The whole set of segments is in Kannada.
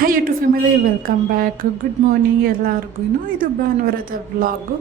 Hi to family welcome back good morning ಎಲ್ಲರಿಗೂ. ಇದು ಭಾನುವಾರದ ವ್ಲಾಗು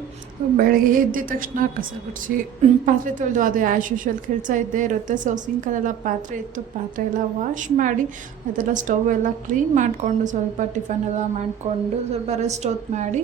ಬೆಳಗ್ಗೆ ಎದ್ದಿದ ತಕ್ಷಣ ಕಸ ಗುಡಿಸಿ ಪಾತ್ರೆ ತೊಳೆದು ಅದು ಆ್ಯಸ್ ಯೂಶಲ್ ಕೆಲಸ ಇದ್ದೇ ಇರುತ್ತೆ. ಸೊ ಸಿಂಕಲ್ಲೆಲ್ಲ ಪಾತ್ರೆ ಇತ್ತು. ಪಾತ್ರೆ ಎಲ್ಲ ವಾಶ್ ಮಾಡಿ, ಅದೆಲ್ಲ ಸ್ಟವ್ ಎಲ್ಲ ಕ್ಲೀನ್ ಮಾಡಿಕೊಂಡು, ಸ್ವಲ್ಪ ಟಿಫನ್ ಎಲ್ಲ ಮಾಡಿಕೊಂಡು, ಸ್ವಲ್ಪ ರೆಸ್ಟ್ ಔಟ್ ಮಾಡಿ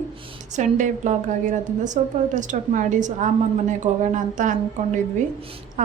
ಸಂಡೇ ವ್ಲಾಗ್ ಆಗಿರೋದ್ರಿಂದ ಸ್ವಲ್ಪ ರೆಸ್ಟ್ ಔಟ್ ಮಾಡಿ ಸೊ ಅಮ್ಮನ ಮನೆಗೆ ಹೋಗೋಣ ಅಂತ ಅಂದ್ಕೊಂಡಿದ್ವಿ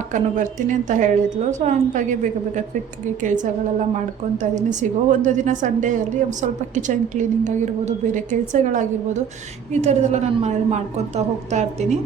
ಅಕ್ಕನೂ ಬರ್ತೀನಿ ಅಂತ ಹೇಳಿದ್ಲು. ಸೊ ಹಂಗಾಗಿ ಬೇಗ ಬೇಗ ಕ್ವಿಕ್ಕಾಗಿ ಕೆಲಸಗಳೆಲ್ಲ ಮಾಡ್ಕೊತಾ ಇದ್ದೀನಿ ಸಿಗೋ ಒಂದು ದಿನ ಸಂಡೇಯಲ್ಲಿ ಒಂದ್ ಸ್ವಲ್ಪ ಕಿಚನ್ ಕ್ಲೀನಿಂಗ್ ಆಗಿರ್ಬೋದು ಬೇರೆ ಕೆಲಸಗಳಾಗಿರ್ಬೋದು ಈ ಥರದ್ದೆಲ್ಲ ನಾನು ಮನೇಲಿ ಮಾಡ್ಕೊತಾ ಹೋಗ್ತಾ ಇರ್ತೀನಿ.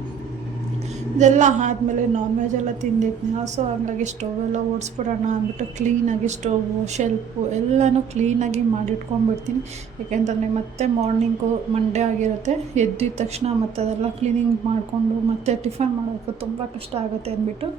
ಇದೆಲ್ಲ ಆದಮೇಲೆ ನಾನ್ ವೆಜ್ ಎಲ್ಲ ತಿಂದಿದ್ನ. ಸೊ ಹಂಗಾಗಿ ಸ್ಟೋವೆಲ್ಲ ಓಡಿಸ್ಬಿಡೋಣ ಅಂದ್ಬಿಟ್ಟು ಕ್ಲೀನಾಗಿ ಸ್ಟೋವು ಶೆಲ್ಫು ಎಲ್ಲನೂ ಕ್ಲೀನಾಗಿ ಮಾಡಿಟ್ಕೊಂಡ್ಬಿಡ್ತೀನಿ. ಯಾಕೆಂತಂದರೆ ಮತ್ತೆ ಮಾರ್ನಿಂಗು ಮಂಡೇ ಆಗಿರುತ್ತೆ. ಎದ್ದಿದ ತಕ್ಷಣ ಮತ್ತು ಅದೆಲ್ಲ ಕ್ಲೀನಿಂಗ್ ಮಾಡಿಕೊಂಡು ಮತ್ತೆ ಟಿಫನ್ ಮಾಡೋಕ್ಕೆ ತುಂಬ ಕಷ್ಟ ಆಗುತ್ತೆ ಅಂದ್ಬಿಟ್ಟು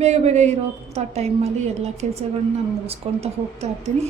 ಬೇಗ ಬೇಗ ಇರೋಂಥ ಟೈಮಲ್ಲಿ ಎಲ್ಲ ಕೆಲಸಗಳನ್ನ ನಾನು ಮುಗಿಸ್ಕೊತ ಹೋಗ್ತಾ ಇರ್ತೀನಿ.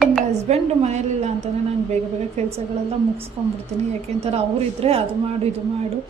ನನ್ನ ಹಸ್ಬೆಂಡ್ ಮನೇಲಿಲ್ಲ ಅಂತಂದರೆ ನಾನು ಬೇಗ ಬೇಗ ಕೆಲಸಗಳೆಲ್ಲ ಮುಗಿಸ್ಕೊಂಡ್ಬಿಡ್ತೀನಿ. ಯಾಕೆಂತಾರೆ ಅವರಿದ್ದರೆ ಅದು ಮಾಡು, ಇದು ಮಾಡು.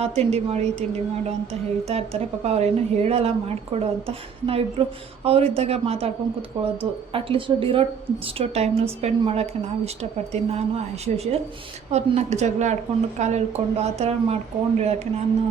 ಆ ತಿಂಡಿ ಮಾಡಿ ತಿಂಡಿ ಮಾಡು ಅಂತ ಹೇಳ್ತಾ ಇರ್ತಾರೆ. ಪಾಪ ಅವರೇನು ಹೇಳಲ್ಲ, ಮಾಡಿಕೊಡು ಅಂತ. ನಾವಿಬ್ಬರು ಅವರಿದ್ದಾಗ ಮಾತಾಡ್ಕೊಂಡು ಕೂತ್ಕೊಳ್ಳೋದು. ಅಟ್ಲೀಸ್ಟ್ ಇರೋಷ್ಟು ಟೈಮ್ನ ಸ್ಪೆಂಡ್ ಮಾಡೋಕ್ಕೆ ನಾವು ಇಷ್ಟಪಡ್ತೀನಿ ನಾನು ಆ್ಯಸ್ ಯೂಶುವಲ್ ಅವ್ರನ್ನ ಜಗಳ ಆಡ್ಕೊಂಡು, ಕಾಲು ಎಳ್ಕೊಂಡು, ಆ ಥರ ಮಾಡ್ಕೊಂಡು ಹೇಳೋಕ್ಕೆ ನಾನು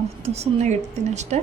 ಸುಮ್ಮನೆ ಇಡ್ತೀನಿ ಅಷ್ಟೇ.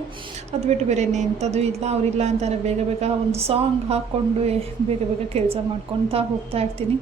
ಅದು ಬಿಟ್ಟು ಬೇರೆ ಎಂಥದ್ದು ಇಲ್ಲ. ಅವರಿಲ್ಲ ಅಂತಾರೆ. ಬೇಗ ಬೇಗ ಒಂದು ಸಾಂಗ್ ಹಾಕ್ಕೊಂಡು ಬೇಗ ಬೇಗ ಕೆಲಸ ಮಾಡ್ಕೊತಾ ಹೋಗ್ತಾ ಇರ್ತೀನಿ.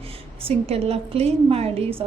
ಸಿಂಕೆಲ್ಲ ಕ್ಲೀನ್ ಮಾಡಿ ಸೊ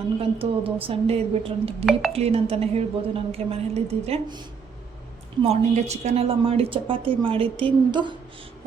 ನನಗಂತೂ ಅದು ಸಂಡೇ ಇದ್ಬಿಟ್ರಂತೂ ಡೀಪ್ ಕ್ಲೀನ್ ಅಂತಲೇ ಹೇಳ್ಬೋದು ನನಗೆ ಮನೇಲಿದ್ದಿದ್ರೆ. ಮಾರ್ನಿಂಗೆ ಚಿಕನ್ ಎಲ್ಲ ಮಾಡಿ, ಚಪಾತಿ ಮಾಡಿ, ತಿಂದು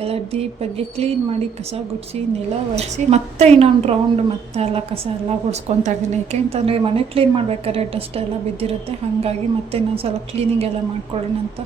ಎಲ್ಲ ಡೀಪಾಗಿ ಕ್ಲೀನ್ ಮಾಡಿ, ಕಸ ಗುಡಿಸಿ, ನೆಲ ಒರೆಸಿ, ಮತ್ತೆ ಇನ್ನೊಂದು ರೌಂಡ್ ಮತ್ತೆ ಎಲ್ಲ ಕಸ ಎಲ್ಲ ಗುಡಿಸ್ಕೊತಾಗಿದ್ದೀನಿ ಇದ್ದೀನಿ. ಯಾಕೆಂತಂದರೆ ಮನೆ ಕ್ಲೀನ್ ಮಾಡಬೇಕಾದ್ರೆ ಡಸ್ಟ್ ಎಲ್ಲ ಬಿದ್ದಿರುತ್ತೆ, ಹಾಗಾಗಿ ಮತ್ತೆ ಇನ್ನೊಂದು ಸಲ ಕ್ಲೀನಿಂಗ್ ಎಲ್ಲ ಮಾಡ್ಕೊಳ್ಳೋಣ ಅಂತ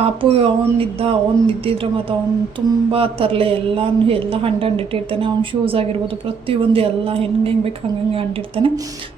ಪಾಪು ಅವನಿದ್ದ ಅವ್ನು ಇದ್ದಿದ್ರೆ ಮತ್ತು ಅವ್ನು ತುಂಬ ತರಲೆ, ಎಲ್ಲನೂ ಎಲ್ಲ ಹಂಡ್ ಇಟ್ಟಿರ್ತಾನೆ. ಅವ್ನ ಶೂಸ್ ಆಗಿರ್ಬೋದು, ಪ್ರತಿಯೊಂದು ಎಲ್ಲ ಹೆಂಗೆ ಹೆಂಗೆ ಬೇಕು ಹಂಗಂಗೆ ಅಂಟಿರ್ತಾನೆ.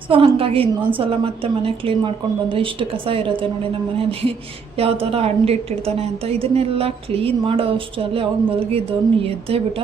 ಸೊ ಹಾಗಾಗಿ ಇನ್ನೊಂದು ಸಲ ಮತ್ತೆ ಮನೆ ಕ್ಲೀನ್ ಮಾಡ್ಕೊಂಡು ಬಂದರೆ ಇಷ್ಟು ಕಸ ಇರುತ್ತೆ ನೋಡಿ ನಮ್ಮ ಮನೇಲಿ ಯಾವ ಥರ ಅಂಡಿಟ್ಟಿರ್ತಾನೆ ಅಂತ. ಇದನ್ನೆಲ್ಲ ಕ್ಲೀನ್ ಮಾಡೋ ಅಷ್ಟರಲ್ಲಿ ಅವ್ನು ಮಲಗಿದ್ದವನು ಎದ್ದೇ ಬಿಟ್ಟ.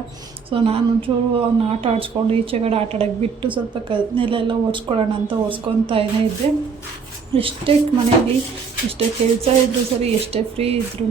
ಸೊ ನಾನು ಒಂಚೂರು ಅವ್ನು ಆಟ ಆಡಿಸ್ಕೊಂಡು ಈಚೆ ಕಡೆ ಆಟ ಆಡೋಕ್ಕೆ ಬಿಟ್ಟು ಸ್ವಲ್ಪ ಕದನೆಲ್ಲ ಒರೆಸ್ಕೊಳ್ಳೋಣ ಅಂತ ಒರೆಸ್ಕೊತಾನೇ ಇದ್ದೆ ಎಷ್ಟೇ ಮನೆಯಲ್ಲಿ ಎಷ್ಟೇ ಕೆಲಸ ಇದ್ದರೂ ಸರಿ, ಎಷ್ಟೇ ಫ್ರೀ ಇದ್ರೂ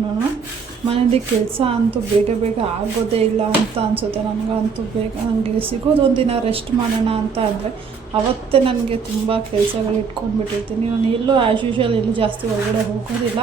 ಮನೇಲಿ ಕೆಲಸ ಅಂತೂ ಬೇಗ ಬೇಗ ಆಗೋದೇ ಇಲ್ಲ ಅಂತ ಅನಿಸುತ್ತೆ. ನನಗಂತೂ ಬೇಗ ನನಗೆ ಸಿಗೋದು ಒಂದಿನ ರೆಸ್ಟ್ ಮಾಡೋಣ ಅಂತ ಅಂದರೆ ಅವತ್ತೇ ನನಗೆ ತುಂಬ ಕೆಲಸಗಳು ಇಟ್ಕೊಂಡ್ಬಿಟ್ಟಿರ್ತೀನಿ. ನಾನು ಎಲ್ಲೂ ಆ್ಯಸ್ ಯೂಶುವಲ್ ಎಲ್ಲೂ ಜಾಸ್ತಿ ಹೊರಗಡೆ ಹೋಗೋದಿಲ್ಲ.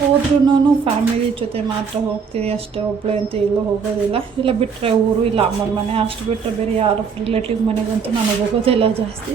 ಹೋದ್ರೂ ಫ್ಯಾಮಿಲಿ ಜೊತೆ ಮಾತ್ರ ಹೋಗ್ತೀನಿ. ಅಷ್ಟೇ ಒಬ್ಬಳೆ ಅಂತ ಎಲ್ಲೂ ಹೋಗೋದಿಲ್ಲ. ಇಲ್ಲ ಬಿಟ್ಟರೆ ಊರು, ಇಲ್ಲ ಅಮ್ಮನ ಮನೆ. ಅಷ್ಟು ಬಿಟ್ಟರೆ ಬೇರೆ ಯಾರು ರಿಲೇಟಿವ್ ಮನೆಗಂತೂ ನಾನು ಹೋಗೋದಿಲ್ಲ ಜಾಸ್ತಿ.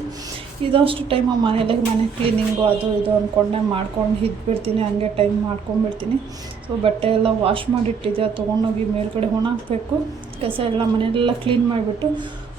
ಇದಷ್ಟು ಟೈಮ್ ಮನೇಲಿ ಮನೆ ಕ್ಲೀನಿಂಗು ಅದು ಇದು ಅಂದ್ಕೊಂಡೆ ಮಾಡ್ಕೊಂಡು ಇದ್ಬಿಡ್ತೀನಿ ಹಂಗೆ ಟೈಮ್ ಮಾಡ್ಕೊಂಡ್ಬಿಡ್ತೀನಿ. ಸೊ ಬಟ್ಟೆ ಎಲ್ಲ ವಾಶ್ ಮಾಡಿಟ್ಟಿದ್ದೆ ತೊಗೊಂಡೋಗಿ ಮೇಲ್ಗಡೆ ಒಣ ಹಾಕಬೇಕು. ಕಸ ಎಲ್ಲ ಮನೆಯೆಲ್ಲ ಕ್ಲೀನ್ ಮಾಡಿಬಿಟ್ಟು,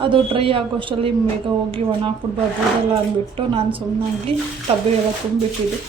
ಅದು ಡ್ರೈ ಆಗೋಷ್ಟರಲ್ಲಿ ಬೇಗ ಹೋಗಿ ಒಣ ಹಾಕ್ಬಿಡ್ಬಾರ್ದು ಅಂದ್ಬಿಟ್ಟು ನಾನು ಸುಮ್ಮನಾಗಿ ಟಬ್ಬಿಗೆಲ್ಲ ತುಂಬಿಟ್ಟಿದ್ದೆ.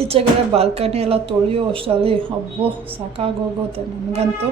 ಈಚೆಗಡೆ ಬಾಲ್ಕನಿ ಎಲ್ಲ ತೊಳೆಯೋ ಅಷ್ಟರಲ್ಲಿ, ಅಬ್ಬೋ, ಸಾಕಾಗೋಗುತ್ತೆ ನನಗಂತೂ.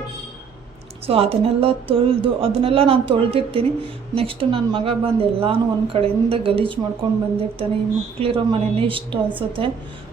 ಸೊ ಅದನ್ನೆಲ್ಲ ತೊಳೆದು, ಅದನ್ನೆಲ್ಲ ನಾನು ತೊಳೆದಿರ್ತೀನಿ. ನೆಕ್ಸ್ಟು ನನ್ನ ಮಗ ಬಂದು ಎಲ್ಲಾನು ಒಂದು ಕಡೆಯಿಂದ ಗಲೀಜು ಮಾಡ್ಕೊಂಡು ಬಂದಿರ್ತಾನೆ. ಈ ಮಕ್ಕಳಿರೋ ಮನೆಯೇ ಇಷ್ಟ ಅನಿಸುತ್ತೆ.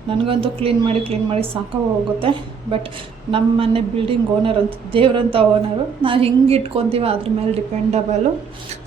ನನಗಂತೂ ಕ್ಲೀನ್ ಮಾಡಿ ಕ್ಲೀನ್ ಮಾಡಿ ಹೋಗುತ್ತೆ. ಬಟ್ ನಮ್ಮ ಮನೆ ಬಿಲ್ಡಿಂಗ್ ಓನರ್ ಅಂತ ದೇವ್ರಂಥ ಓನರು ನಾವು ಹಿಂಗೆ ಇಟ್ಕೊತೀವಿ ಅದ್ರ ಮೇಲೆ ಡಿಪೆಂಡಬಲು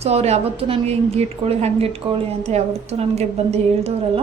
ಸೊ ಅವ್ರು ಯಾವತ್ತೂ ನನಗೆ ಹಿಂಗೆ ಇಟ್ಕೊಳ್ಳಿ, ಹಂಗೆ ಇಟ್ಕೊಳ್ಳಿ ಅಂತ ಯಾವತ್ತೂ ನನಗೆ ಬಂದು ಹೇಳ್ದವರಲ್ಲ.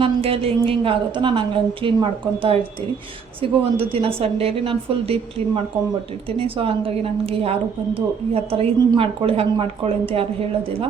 ನನಗೆ ಅಲ್ಲಿ ಹಿಂಗೆ ಹಿಂಗೆ ಆಗುತ್ತೋ ನಾನು ಹಂಗೆ ಹಂಗೆ ಕ್ಲೀನ್ ಮಾಡ್ಕೊತಾ ಇರ್ತೀನಿ. ಸಿಗೋ ಒಂದು ದಿನ ಸಂಡೇಲಿ ನಾನು ಫುಲ್ ಡೀಪ್ ಕ್ಲೀನ್ ಮಾಡ್ಕೊಂಬಿಟ್ಟಿರ್ತೀನಿ. ಸೊ ಹಂಗಾಗಿ ನನಗೆ ಯಾರು ಬಂದು ಆ ಥರ ಹಿಂಗೆ ಮಾಡ್ಕೊಳ್ಳಿ, ಹಂಗೆ ಮಾಡ್ಕೊಳ್ಳಿ ಅಂತ ಯಾರು ಹೇಳೋದಿಲ್ಲ.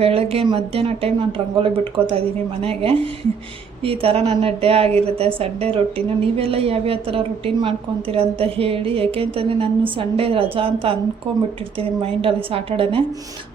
ಬೆಳಗ್ಗೆ ಮಧ್ಯಾಹ್ನ ಟೈಮ್ ನಾನು ರಂಗೋಲಿ ಬಿಟ್ಕೋತಾ ಇದ್ದೀನಿ ಮನೆಗೆ. ಈ ಥರ ನನ್ನ ಡೇ ಆಗಿರುತ್ತೆ ಸಂಡೇ ರೊಟ್ಟಿನ ನೀವೆಲ್ಲ ಯಾವ್ಯಾವ ಥರ ರೊಟೀನ್ ಮಾಡ್ಕೊತೀರ ಅಂತ ಹೇಳಿ ಯಾಕೆಂತಂದರೆ ನಾನು ಸಂಡೇ ರಜಾ ಅಂತ ಅಂದ್ಕೊಂಬಿಟ್ಟಿರ್ತೀನಿ ಮೈಂಡಲ್ಲಿ ಸ್ಯಾಟರ್ಡೇನೆ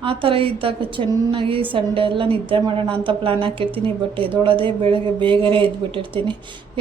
ಆ ಥರ ಇದ್ದಾಗ ಚೆನ್ನಾಗಿ ಸಂಡೇ ಎಲ್ಲ ನಿದ್ದೆ ಮಾಡೋಣ ಅಂತ ಪ್ಲ್ಯಾನ್ ಹಾಕಿರ್ತೀನಿ ಬಟ್ ಎದೊಳೋದೇ ಬೆಳಗ್ಗೆ ಬೇಗನೆ ಎದ್ಬಿಟ್ಟಿರ್ತೀನಿ.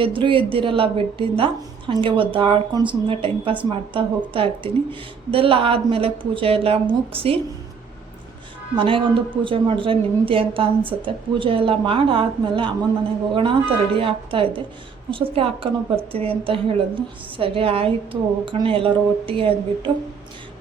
ಎದ್ರು ಎದ್ದಿರಲ್ಲ ಬೆಡ್ಡಿಂದ, ಹಾಗೆ ಒದ್ದಾಡ್ಕೊಂಡು ಸುಮ್ಮನೆ ಟೈಮ್ ಪಾಸ್ ಮಾಡ್ತಾ ಹೋಗ್ತಾ ಇರ್ತೀನಿ. ಇದೆಲ್ಲ ಆದಮೇಲೆ ಪೂಜೆ ಎಲ್ಲ ಮುಗಿಸಿ ಮನೆಗೊಂದು ಪೂಜೆ ಮಾಡಿದ್ರೆ ನೆಮ್ಮದಿ ಅಂತ ಅನಿಸುತ್ತೆ. ಪೂಜೆ ಎಲ್ಲ ಮಾಡಾದಮೇಲೆ ಅಮ್ಮನ ಮನೆಗೆ ಹೋಗೋಣ ಅಂತ ರೆಡಿ ಆಗ್ತಾ ಇದ್ದೆ ಅಷ್ಟೊತ್ತಿಗೆ ಅಕ್ಕನೂ ಬರ್ತೀನಿ ಅಂತ ಹೇಳಿದ್ಲು. ಸರಿ ಆಯಿತು, ಹೋಗೋಣ, ಎಲ್ಲರೂ ಒಟ್ಟಿಗೆ ಅಂದ್ಬಿಟ್ಟು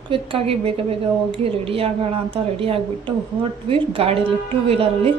ಕ್ವಿಕ್ಕಾಗಿ ಬೇಗ ಬೇಗ ಹೋಗಿ ರೆಡಿ ಆಗೋಣ ಅಂತ ರೆಡಿ ಆಗಿಬಿಟ್ಟು ಹೊರಟ್ವಿ. ಗಾಡೀಲಿ ಟೂ ವೀಲರಲ್ಲಿ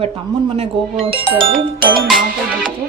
ಬಟ್ ಅಮ್ಮನ ಮನೆಗೆ ಹೋಗೋ ಅಷ್ಟರಲ್ಲಿ ಟೈಮ್ ಆಗೋಗಿತ್ತು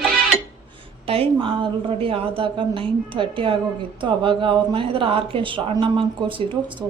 ಟೈಮ್ ಆಲ್ರೆಡಿ ಆದಾಗ ನೈನ್ ಥರ್ಟಿ ಆಗೋಗಿತ್ತು. ಅವಾಗ ಅವ್ರ ಮನೆ ಹತ್ರ ಆರ್ಕೆಸ್ಟ್ರಾ ಅಣ್ಣಮ್ಮನ ಕೂರಿಸಿದ್ರು. ಸೊ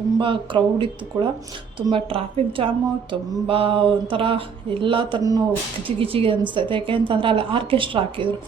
ತುಂಬ ಕ್ರೌಡ್ ಇತ್ತು ಕೂಡ. ತುಂಬ ಟ್ರಾಫಿಕ್ ಜಾಮು ತುಂಬ ಒಂಥರ ಎಲ್ಲ ಥರನೂ ಕಿಚಿಗೆ ಅನಿಸ್ತೈತೆ. ಯಾಕೆ ಅಂತಂದರೆ ಅಲ್ಲಿ ಆರ್ಕೆಸ್ಟ್ರಾ ಹಾಕಿದ್ರು.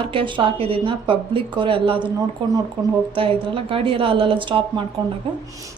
ಆರ್ಕೆಸ್ಟ್ರಾ ಹಾಕಿದ್ರಿಂದ ಪಬ್ಲಿಕ್ ಅವರು ಎಲ್ಲ ಅದನ್ನ ನೋಡ್ಕೊಂಡು ನೋಡ್ಕೊಂಡು ಹೋಗ್ತಾ ಇದ್ರಲ್ಲ, ಗಾಡಿ ಎಲ್ಲ ಅಲ್ಲೆಲ್ಲ ಸ್ಟಾಪ್ ಮಾಡ್ಕೊಂಡಾಗ.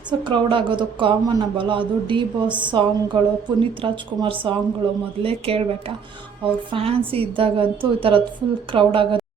ಸೊ ಕ್ರೌಡ್ ಆಗೋದು ಕಾಮನ್ ಅಬಲ್ಲ ಅದು ಡಿ ಬಾಸ್ ಸಾಂಗ್ಗಳು ಪುನೀತ್ ರಾಜ್ಕುಮಾರ್ ಸಾಂಗ್ಗಳು ಮೊದಲೇ ಕೇಳಬೇಕಾ? ಅವ್ರ ಫ್ಯಾನ್ಸಿ ಇದ್ದಾಗಂತೂ ಈ ಥರದ್ದು ಫುಲ್ ಕ್ರೌಡ್ ಆಗೋದು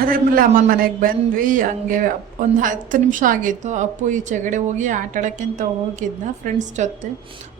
ಅದಾದ್ಮೇಲೆ ಅಮ್ಮನ ಮನೆಗೆ ಬಂದ್ವಿ, ಹಂಗೆ ಒಂದು ಹತ್ತು ನಿಮಿಷ ಆಗಿತ್ತು. ಅಪ್ಪು ಈಚೆಗಡೆ ಹೋಗಿ ಆಟ ಆಡೋಕ್ಕಿಂತ ಹೋಗಿದ್ದ ಫ್ರೆಂಡ್ಸ್ ಜೊತೆ.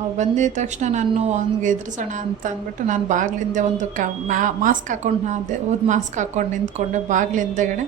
ಅವ್ರು ಬಂದಿದ ತಕ್ಷಣ ನಾನು ಅವ್ನಿಗೆ ಎದುರಿಸೋಣ ಅಂತ ಅಂದ್ಬಿಟ್ಟು ನಾನು ಬಾಗ್ಲಿಂದ ಒಂದು ಕ ಮಾಸ್ಕ್ ಹಾಕೊಂಡು ನಾದೆ ಓದ್ ಮಾಸ್ಕ್ ಹಾಕೊಂಡು ನಿಂತ್ಕೊಂಡೆ ಬಾಗಿಲು ಹಿಂದೆಗಡೆ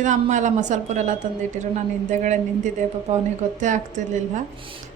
ಇದು ಅಮ್ಮ ಎಲ್ಲ ಮಸಾಲೆ ಪುರ ಎಲ್ಲ ತಂದಿಟ್ಟಿರು ನಾನು ಹಿಂದೆಗಡೆ ನಿಂತಿದ್ದೆ. ಪಾಪ ಅವನಿಗೆ ಗೊತ್ತೇ ಆಗ್ತಿರ್ಲಿಲ್ಲ.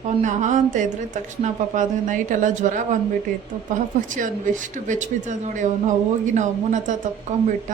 ಅವನ್ನ ಹಾ ಅಂತ ಇದ್ರೆ ತಕ್ಷಣ ಪಾಪ ಅದು ನೈಟೆಲ್ಲ ಜ್ವರ ಬಂದ್ಬಿಟ್ಟಿತ್ತು. ಪಾಪಚ್ಚಿ ಅವ್ನು ಎಷ್ಟು ಬೆಚ್ಚ ಬಿದ್ದ ನೋಡಿ. ಅವನು ಹೋಗಿ ನಾವು ಅಮ್ಮನ ಹತ್ರ ತಪ್ಕೊಂಬಿಟ್ಟ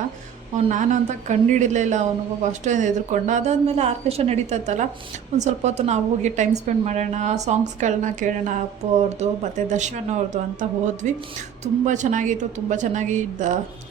ಅವ್ನು ನಾನು ಅಂತ ಕಂಡುಹಿಡಿಲಿಲ್ಲ ಅವನು. ಅಷ್ಟೇ ಎದ್ರುಕೊಂಡ. ಅದಾದಮೇಲೆ ಆರ್ಕೆಸ್ಟ್ರಾ ನಡೀತತ್ತಲ್ಲ ಒಂದು ಸ್ವಲ್ಪ ಹೊತ್ತು ನಾವು ಹೋಗಿ ಟೈಮ್ ಸ್ಪೆಂಡ್ ಮಾಡೋಣ ಸಾಂಗ್ಸ್ಗಳನ್ನ ಕೇಳೋಣ ಅಪ್ಪು ಅವ್ರದ್ದು ಮತ್ತು ದರ್ಶನ್ ಅವ್ರದ್ದು ಅಂತ ಹೋದ್ವಿ. ತುಂಬ ಚೆನ್ನಾಗಿತ್ತು, ತುಂಬ ಚೆನ್ನಾಗಿ ಇದ್ದ.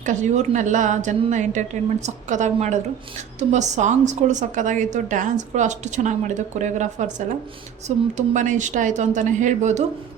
ಕ, ಇವ್ರನ್ನೆಲ್ಲ ಜನ ಎಂಟರ್ಟೈನ್ಮೆಂಟ್ ಸಕ್ಕತ್ತಾಗಿ ಮಾಡಿದ್ರು. ತುಂಬ ಸಾಂಗ್ಸ್ಗಳು ಸಕ್ಕತ್ತಾಗಿತ್ತು ಡ್ಯಾನ್ಸ್ಗಳು ಅಷ್ಟು ಚೆನ್ನಾಗಿ ಮಾಡಿದ್ರು ಕೊರಿಯೋಗ್ರಾಫರ್ಸ್ ಎಲ್ಲ. ಸುಮ್ ತುಂಬಾ ಇಷ್ಟ ಆಯಿತು ಅಂತಲೇ ಹೇಳ್ಬೋದು.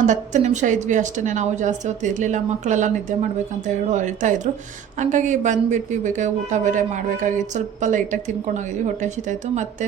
ಒಂದು ಹತ್ತು ನಿಮಿಷ ಇದ್ವಿ ಅಷ್ಟೇ ನಾವು ಜಾಸ್ತಿ ಹೊತ್ತು ಇರಲಿಲ್ಲ ಮಕ್ಕಳೆಲ್ಲ ನಿದ್ದೆ ಮಾಡಬೇಕಂತ ಹೇಳು ಅಳ್ತಾ ಇದ್ರು. ಹಂಗಾಗಿ ಬಂದುಬಿಟ್ವಿ ಬೇಕಾಗಿ ಊಟ ಬೇರೆ ಮಾಡಬೇಕಾಗಿತ್ತು. ಸ್ವಲ್ಪ ಲೈಟಾಗಿ ತಿನ್ಕೊಂಡು ಹೋಗಿದ್ವಿ, ಹೊಟ್ಟೆ ಹಸಿತಾಯಿತು ಮತ್ತು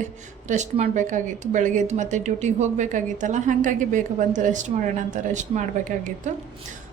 ರೆಸ್ಟ್ ಮಾಡಬೇಕಾಗಿತ್ತು, ಬೆಳಗ್ಗೆ ಎದ್ದು ಮತ್ತೆ ಡ್ಯೂಟಿಗೆ ಹೋಗಬೇಕಾಗಿತ್ತಲ್ಲ, ಹಾಗಾಗಿ ಬೇಗ ಬಂದು ರೆಸ್ಟ್ ಮಾಡೋಣ ಅಂತ ರೆಸ್ಟ್ ಮಾಡಬೇಕಾಗಿತ್ತು.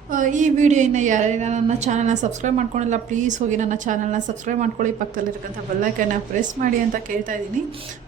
ಈ ವಿಡಿಯೋ ಇನ್ನು ಯಾರ್ಯಾರು ನನ್ನ ಚಾನಲ್ನ ಸಬ್ಸ್ಕ್ರೈಬ್ ಮಾಡ್ಕೊಂಡಿಲ್ಲ ಪ್ಲೀಸ್ ಹೋಗಿ ನನ್ನ ಚಾನಲ್ನ ಸಬ್ಸ್ಕ್ರೈಬ್ ಮಾಡ್ಕೊಳ್ಳಿ. ಪಕ್ಕದಲ್ಲಿರ್ತಕ್ಕಂಥ ಬೆಲ್ಲೈಕನ್ನ ಪ್ರೆಸ್ ಮಾಡಿ ಅಂತ ಕೇಳ್ತಾ ಇದ್ದೀನಿ.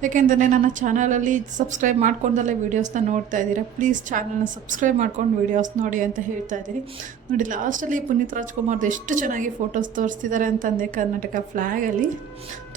ಯಾಕೆಂದರೆ ನನ್ನ ಚಾನಲಲ್ಲಿ ಸಬ್ಸ್ಕ್ರೈಬ್ ಮಾಡ್ಕೊಂಡಲ್ಲೇ ವೀಡಿಯೋಸ್ನ ನೋಡ್ತಾ ಇದ್ದೀರಾ? ಪ್ಲೀಸ್ ಚಾನಲ್ನ ಸಬ್ಸ್ಕ್ರೈಬ್ ಮಾಡ್ಕೊಂಡು ವೀಡಿಯೋಸ್ ನೋಡಿ ಅಂತ ಹೇಳ್ತಾ ಇದ್ದೀನಿ. ನೋಡಿ ಲಾಸ್ಟಲ್ಲಿ ಪುನೀತ್ ರಾಜ್ಕುಮಾರ್ದು ಎಷ್ಟು ಚೆನ್ನಾಗಿ ಫೋಟೋಸ್ ತೋರಿಸ್ತಿದ್ದಾರೆ ಅಂತಂದೆ ಕರ್ನಾಟಕ ಫ್ಲ್ಯಾಗಲ್ಲಿ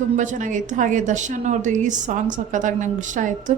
ತುಂಬ ಚೆನ್ನಾಗಿತ್ತು. ಹಾಗೆ ದರ್ಶನ್ ಅವ್ರದ್ದು ಈ ಸಾಂಗ್ ಸಕ್ಕತ್ತಾಗಿ ನಂಗೆ ಇಷ್ಟ ಆಯಿತು.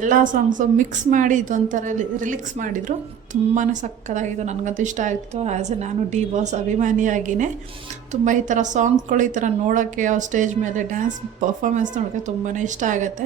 ಎಲ್ಲ ಸಾಂಗ್ಸು ಮಿಕ್ಸ್ ಮಾಡಿ ಇದೊಂಥರ ರಿಲಿಕ್ಸ್ ಮಾಡಿದರು. ತುಂಬಾ ಸಕ್ಕತ್ತಾಗಿತ್ತು ನನಗಂತೂ ಇಷ್ಟ ಆಯಿತು ಆ್ಯಸ್ ಎ ನಾನು ಡಿ ಬಾಸ್ ಅಭಿಮಾನಿಯಾಗಿಯೇ ತುಂಬ ಈ ಥರ ಸಾಂಗ್ಸ್ಗಳು ಈ ಥರ ನೋಡೋಕ್ಕೆ ಆ ಸ್ಟೇಜ್ ಮೇಲೆ ಡ್ಯಾನ್ಸ್ ಪರ್ಫಾಮೆನ್ಸ್ ನೋಡೋಕ್ಕೆ ತುಂಬಾ ಇಷ್ಟ ಆಗುತ್ತೆ.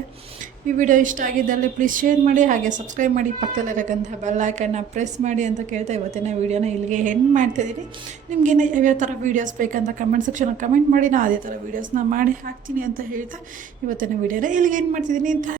ಈ ವಿಡಿಯೋ ಇಷ್ಟ ಆಗಿದ್ದಲ್ಲಿ ಪ್ಲೀಸ್ ಶೇರ್ ಮಾಡಿ, ಹಾಗೆ ಸಬ್ಸ್ಕ್ರೈಬ್ ಮಾಡಿ. ಪಕ್ಕದಲ್ಲಿರಕ್ಕಂಥ ಬೆಲ್ ಐಕನ್ನ ಪ್ರೆಸ್ ಮಾಡಿ ಅಂತ ಕೇಳ್ತಾ ಇವತ್ತಿನ ವೀಡಿಯೋನ ಇಲ್ಲಿಗೆ ಹೆಣ್ಣು ಮಾಡ್ತಿದ್ದೀನಿ. ನಿಮಗೇನು ಯಾವ್ಯಾವ ಥರ ವೀಡಿಯೋಸ್ ಬೇಕಂತ ಕಮೆಂಟ್ ಸೆಕ್ಷನ್ ಕಮೆಂಟ್ ಮಾಡಿ, ನಾನು ಅದೇ ಥರ ವೀಡಿಯೋಸ್ನ ಮಾಡಿ ಹಾಕ್ತೀನಿ ಅಂತ ಹೇಳ್ತಾ ಇವತ್ತಿನ ವೀಡಿಯೋನ ಇಲ್ಲಿಗೆ ಏನು ಮಾಡ್ತಿದ್ದೀನಿ. ಅಂತ